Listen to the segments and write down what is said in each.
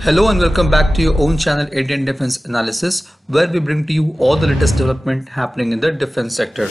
Hello and welcome back to your own channel Indian Defense Analysis where we bring to you all the latest development happening in the defense sector.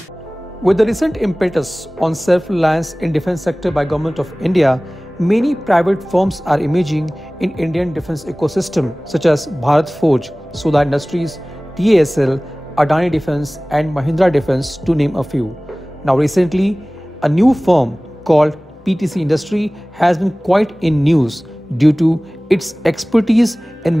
With the recent impetus on self-reliance in defense sector by government of India, many private firms are emerging in Indian defense ecosystem such as Bharat Forge, Solar Industries, TASL, Adani Defense and Mahindra Defense to name a few. Now recently, a new firm called PTC Industry has been quite in news due to its expertise in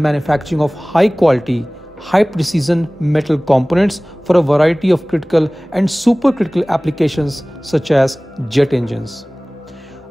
manufacturing of high quality, high precision metal components for a variety of critical and supercritical applications such as jet engines.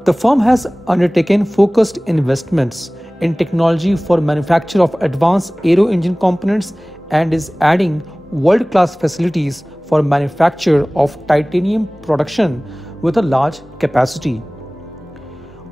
The firm has undertaken focused investments in technology for manufacture of advanced aero engine components and is adding world-class facilities for manufacture of titanium production with a large capacity.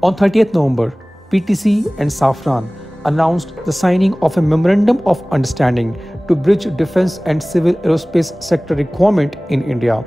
On 30th November, PTC and Safran announced the signing of a memorandum of understanding to bridge defense and civil aerospace sector requirement in India.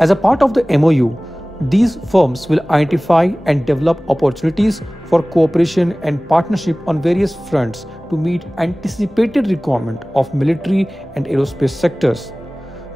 As a part of the MOU, these firms will identify and develop opportunities for cooperation and partnership on various fronts to meet anticipated requirement of military and aerospace sectors.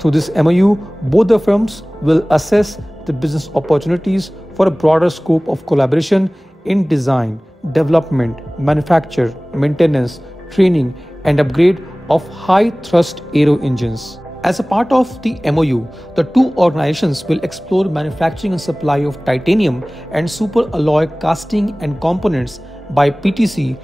Through this MOU, both the firms will assess the business opportunities for a broader scope of collaboration in design, development, manufacture, maintenance, training, and upgrade of high thrust aero engines. As a part of the MOU, the two organizations will explore manufacturing and supply of titanium and super alloy casting and components by PTC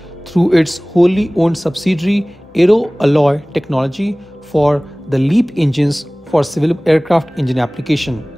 through its wholly owned subsidiary Aero Alloy Technology for the LEAP engines for civil aircraft engine application.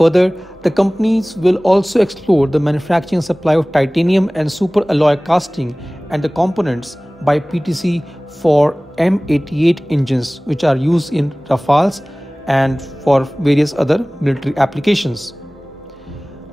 Further, the companies will also explore the manufacturing supply of titanium and super alloy casting and the components by PTC for M88 engines, which are used in Rafales and for various other military applications.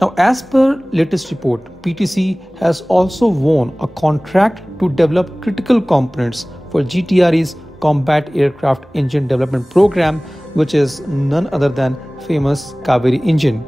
Now, as per latest report, PTC has also won a contract to develop critical components for GTRE's Combat Aircraft Engine Development Program, which is none other than famous Kaveri engine.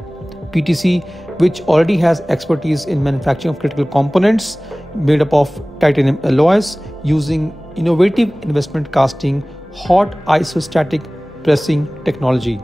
PTC, which already has expertise in manufacturing of critical components made up of titanium alloys using innovative investment casting hot isostatic pressing technology.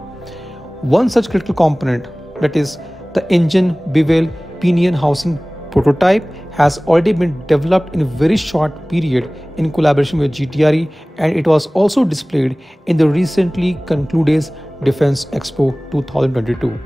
One such critical component, that is the engine bevel pinion housing prototype has already been developed in a very short period in collaboration with GTRE and it was also displayed in the recently concluded Defense Expo 2022.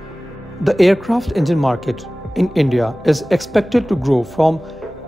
The aircraft engine market in India is expected to grow from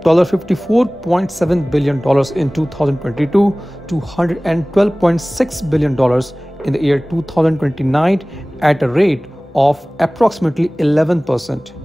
$54.7 billion in 2022 to $112.6 billion in the year 2029 at a rate of approximately 11%.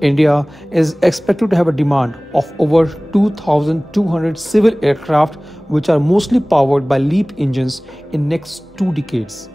India is expected to have a demand of over 2,200 civil aircraft, which are mostly powered by LEAP engines in next two decades.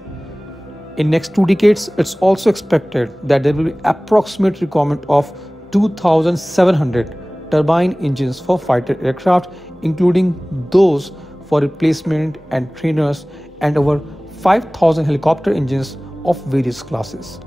In next two decades, it's also expected that there will be approximate requirement of 2,700 turbine engines for fighter aircraft, including those for replacement and trainers, and over 5,000 helicopter engines of various classes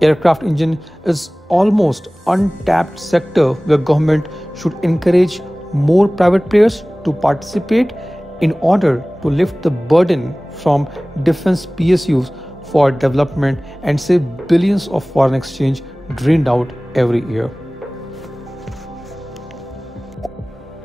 aircraft engine is almost untapped sector where government should encourage more private players to participate in order to lift the burden from defense PSUs for development and save billions of foreign exchange drained out every year.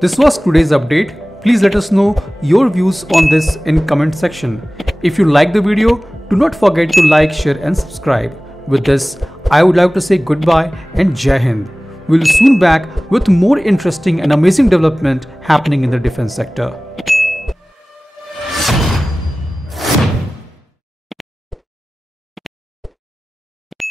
This was today's update. Please let us know your views on this in comment section. If you like the video, do not forget to like, share and subscribe. With this, I would like to say goodbye and Jai Hind. We'll soon back with more interesting and amazing development happening in the defense sector.